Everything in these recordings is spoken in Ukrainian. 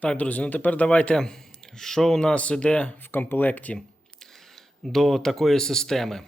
Так, друзі, ну тепер давайте, що у нас іде в комплекті до такої системи.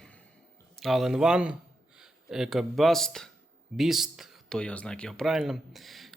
Allen One, EcoBust, Beast, хто його знає, як його правильно,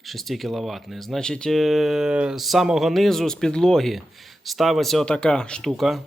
6 кВт. Значить, е, з самого низу, з підлоги, ставиться отака штука.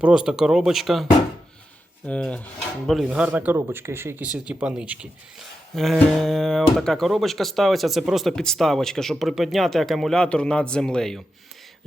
Просто коробочка. Е, блін, гарна коробочка, ще якісь ті панички. Е, отака коробочка ставиться, це просто підставочка, щоб приподняти акумулятор над землею.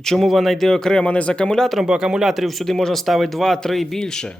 Чому вона йде окремо не з акумулятором, бо акумуляторів сюди можна ставити 2-3 і більше.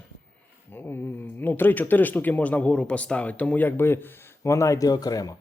Ну, 3-4 штуки можна вгору поставити, тому якби вона йде окремо.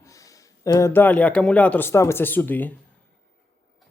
Е, далі акумулятор ставиться сюди.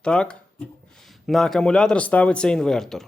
Так. На акумулятор ставиться інвертор.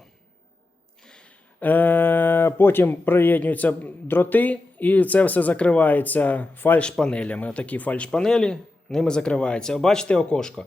Е, Потім приєднуються дроти, і це все закривається фальш-панелями. Отакі фальш-панелі, ними закривається. Бачите окошко?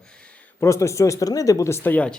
Просто з цієї сторони, де буде стояти,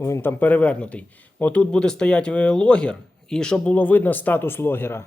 він там перевернутий. Отут буде стояти е, логер, і щоб було видно статус логера,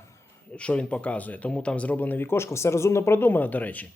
що він показує. Тому там зроблене вікошко. Все розумно продумано, до речі.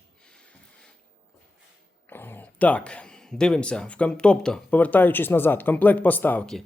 Так, дивимося. Тобто, повертаючись назад, комплект поставки.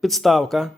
Підставка.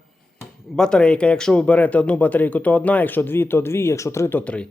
Батарейка, якщо ви берете одну батарейку, то одна, якщо дві, то дві, якщо три, то три.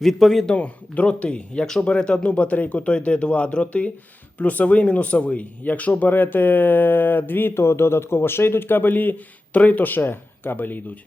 Відповідно, дроти. Якщо берете одну батарейку, то йде два дроти, плюсовий, мінусовий. Якщо берете дві, то додатково ще йдуть кабелі, три, то ще кабелі йдуть.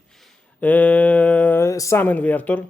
Е, сам інвертор,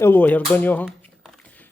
логер до нього.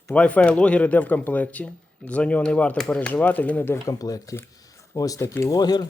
Wi-Fi логер йде в комплекті. За нього не варто переживати, він йде в комплекті. Ось такий логер.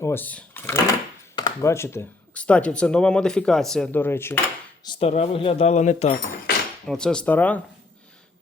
Ось. Бачите? Кстати, це нова модифікація, до речі. Стара виглядала не так. Оце стара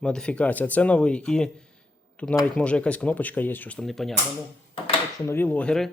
модифікація, це новий. І тут навіть може якась кнопочка є, що там непонятно. Ну, що нові логери.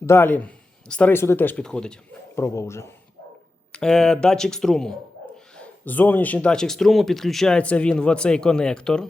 Далі. Старий сюди теж підходить. Пробував вже. Е, датчик струму. Зовнішній датчик струму підключається він в оцей конектор.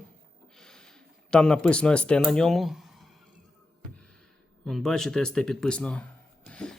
Там написано ST на ньому. Вон, бачите, ST підписано.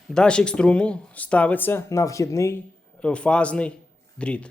Датчик струму ставиться на вхідний е, фазний дріт.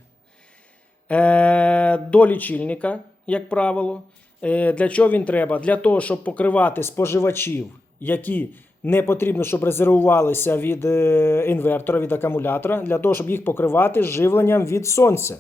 Е, до лічильника, як правило. Е, для чого він треба? Для того, щоб покривати споживачів, які не потрібно, щоб резервувалися від е, інвертора, від акумулятора, для того, щоб їх покривати живленням від сонця.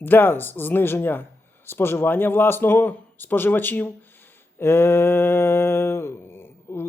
Для зниження споживання власного споживачів,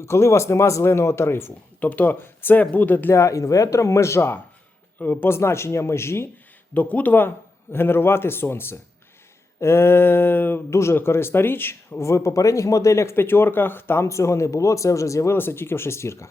коли у вас нема зеленого тарифу. Тобто, це буде для інвертора межа, е, позначення межі, докуди генерувати сонце. Е, дуже корисна річ. В попередніх моделях в п'ятерках там цього не було, це вже з'явилося тільки в шестірках.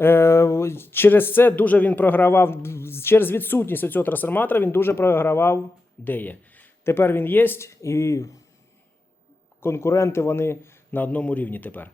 Е, через це дуже він програвав, через відсутність цього трансформатора він дуже програвав деє. Тепер він є, і конкуренти вони на одному рівні тепер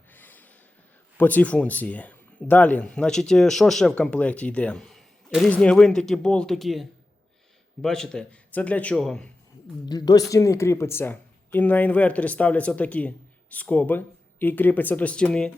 по цій функції. Далі, значить, е, що ще в комплекті йде? Різні гвинтики, болтики. Бачите? Це для чого? До стіни кріпиться. І на інверторі ставляться такі скоби і кріпиться до стіни.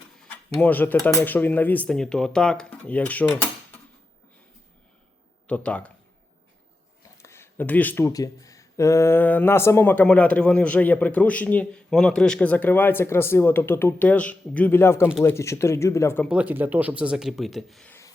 Можете там, якщо він на відстані, то так. Якщо то так. Дві штуки. Е, на самому акумуляторі вони вже є прикручені, воно кришкою закривається красиво. Тобто тут теж дюбеля в комплекті, 4 дюбеля в комплекті для того, щоб це закріпити.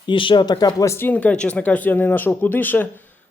І ще така пластинка, чесно кажучи, я не знайшов куди ще,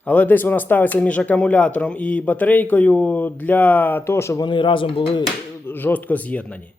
але десь вона ставиться між акумулятором і батарейкою для того, щоб вони разом були жорстко з'єднані.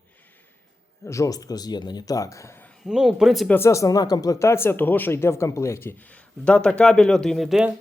Жорстко з'єднані. Так. Ну, в принципі, це основна комплектація того, що йде в комплекті. Дата кабель один йде.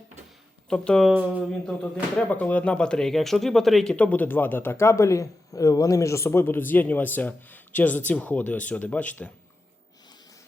Тобто він тут один треба, коли одна батарейка. Якщо дві батарейки, то буде два дата кабелі. Е, Вони між собою будуть з'єднуватися через ці входи. Ось сюди, бачите?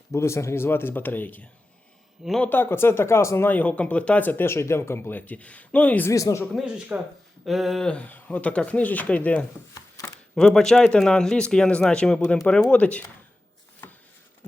Будуть синхронізуватись батарейки. Ну так, оце така основна його комплектація, те, що йде в комплекті. Ну і звісно, що книжечка. Е, отака книжечка йде. Вибачайте на англійській, я не знаю, чи ми будемо переводити.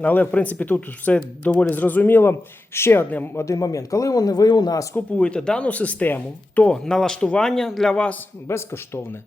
Але, в принципі, тут все доволі зрозуміло. Ще один, один момент. Коли ви у нас купуєте дану систему, то налаштування для вас безкоштовне.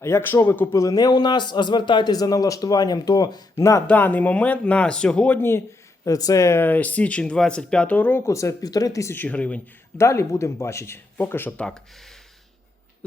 А якщо ви купили не у нас, а звертаєтесь за налаштуванням, то на даний момент, на сьогодні, е, це січень 25 року, це півтори тисячі гривень. Далі будемо бачити. Поки що так.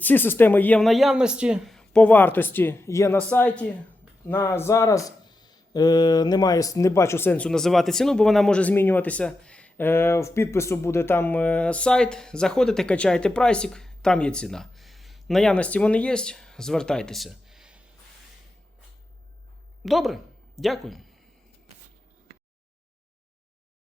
Ці системи є в наявності. по вартості є на сайті. На зараз немає, не бачу сенсу називати ціну, бо вона може змінюватися. Е, в підпису буде там е, сайт. Заходите, качаєте прайсик, там є ціна. Наявності вони є, звертайтеся. Добре, дякую.